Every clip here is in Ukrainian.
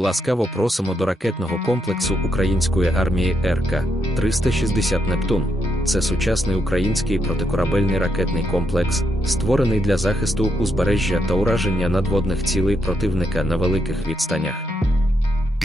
Ласкаво просимо до ракетного комплексу української армії РК 360 Нептун. Це сучасний український протикорабельний ракетний комплекс, створений для захисту узбережжя та ураження надводних цілей противника на великих відстанях.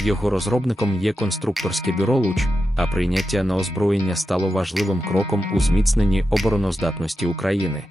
Його розробником є конструкторське бюро Луч, а прийняття на озброєння стало важливим кроком у зміцненні обороноздатності України.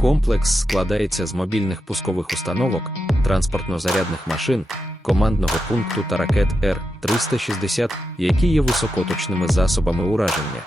Комплекс складається з мобільних пускових установок, транспортно-зарядних машин, командного пункту та ракет Р-360, які є високоточними засобами ураження.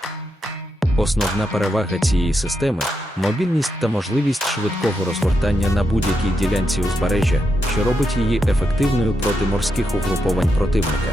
Основна перевага цієї системи мобільність та можливість швидкого розгортання на будь-якій ділянці узбережжя, що робить її ефективною проти морських угруповань противника.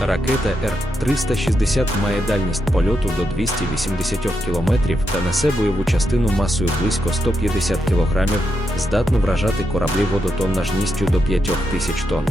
Ракета Р-360 має дальність польоту до 280 км та несе бойову частину масою близько 150 кг, здатну вражати кораблі водотоннажністю до 5000 тонн.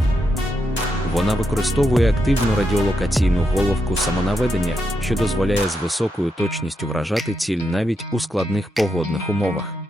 Вона використовує активну радіолокаційну головку самонаведення, що дозволяє з високою точністю вражати ціль навіть у складних погодних умовах.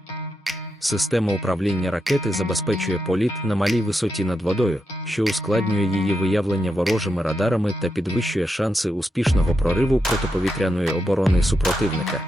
Система управління ракети забезпечує політ на малій висоті над водою, що ускладнює її виявлення ворожими радарами та підвищує шанси успішного прориву протиповітряної оборони супротивника.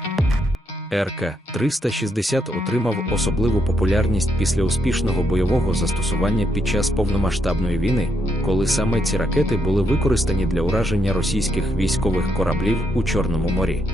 РК-360 отримав особливу популярність після успішного бойового застосування під час повномасштабної війни, коли саме ці ракети були використані для ураження російських військових кораблів у Чорному морі.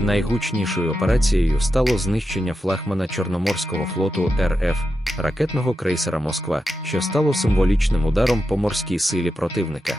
Найгучнішою операцією стало знищення флагмана Чорноморського флоту РФ, ракетного крейсера Москва, що стало символічним ударом по морській силі противника.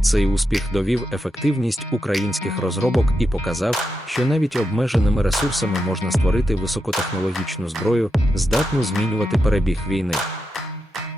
Цей успіх довів ефективність українських розробок і показав, що навіть обмеженими ресурсами можна створити високотехнологічну зброю, здатну змінювати перебіг війни.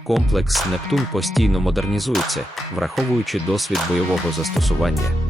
Комплекс Нептун постійно модернізується, враховуючи досвід бойового застосування.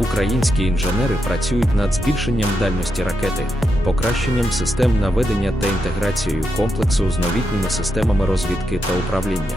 Українські інженери працюють над збільшенням дальності ракети, покращенням систем наведення та інтеграцією комплексу з новітніми системами розвідки та управління.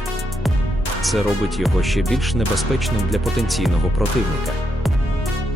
Це робить його ще більш небезпечним для потенційного противника.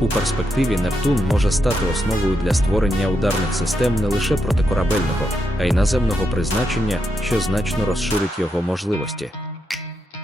У перспективі Нептун може стати основою для створення ударних систем не лише протикорабельного, а й наземного призначення, що значно розширить його можливості.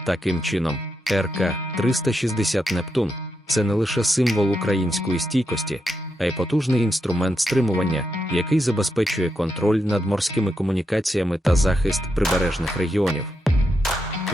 Таким чином, РК-360 Нептун це не лише символ української стійкості, а й потужний інструмент стримування, який забезпечує контроль над морськими комунікаціями та захист прибережних регіонів.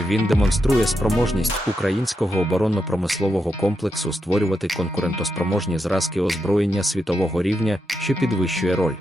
Він демонструє спроможність українського оборонно-промислового комплексу створювати конкурентоспроможні зразки озброєння світового рівня, що підвищує роль